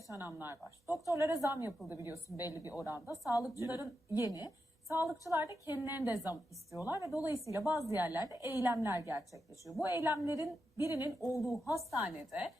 yaşananlar var. Doktorlara zam yapıldı biliyorsun belli bir oranda. Sağlıkçıların yeni. Sağlıkçılar da kendilerine de zam istiyorlar ve dolayısıyla bazı yerlerde eylemler gerçekleşiyor. Bu eylemlerin birinin olduğu hastanede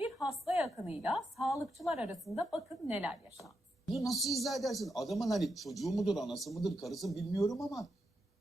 bir hasta yakınıyla sağlıkçılar arasında bakın neler yaşandı. Bunu nasıl izah edersin? Adamın hani çocuğu mudur, anası mıdır, karısı bilmiyorum ama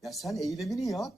ya sen eylemini yap.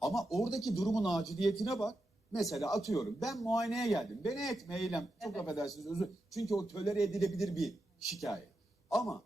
Ama oradaki durumun aciliyetine bak. Mesela atıyorum ben muayeneye geldim. Beni etme eylem. Çok affedersiniz özür. Çünkü o tölere edilebilir bir şikayet. Ama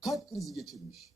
kalp krizi geçirmiş.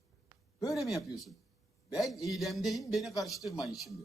Böyle mi yapıyorsun? Ben eylemdeyim beni karıştırmayın şimdi.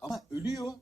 Ama ölüyor.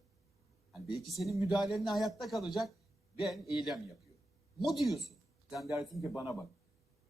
Hani belki senin müdahalenle hayatta kalacak. Ben eylem yapıyorum. Mu diyorsun? Sen dersin ki bana bak.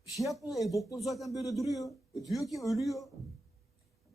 Bir şey yapmıyor. E, doktor zaten böyle duruyor. E, diyor ki ölüyor.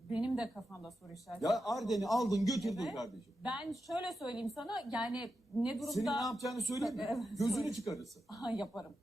Benim de kafamda soru işareti. Ya Arden'i aldın götürdün Evet. kardeşim. Ben şöyle söyleyeyim sana yani ne durumda... Senin ne yapacağını söyleyeyim mi? Evet, Gözünü söyle. çıkarırsın. Aha, yaparım.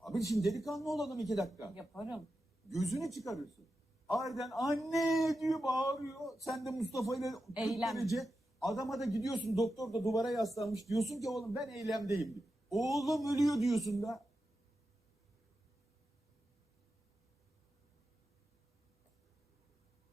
Abi şimdi delikanlı olalım iki dakika. Yaparım. Gözünü çıkarırsın. Arden anne diyor bağırıyor. Sen de Mustafa ile 40 Eylem. derece. Adama da gidiyorsun doktor da duvara yaslanmış. Diyorsun ki oğlum ben eylemdeyim. Oğlum ölüyor diyorsun da.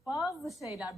Bazı şeyler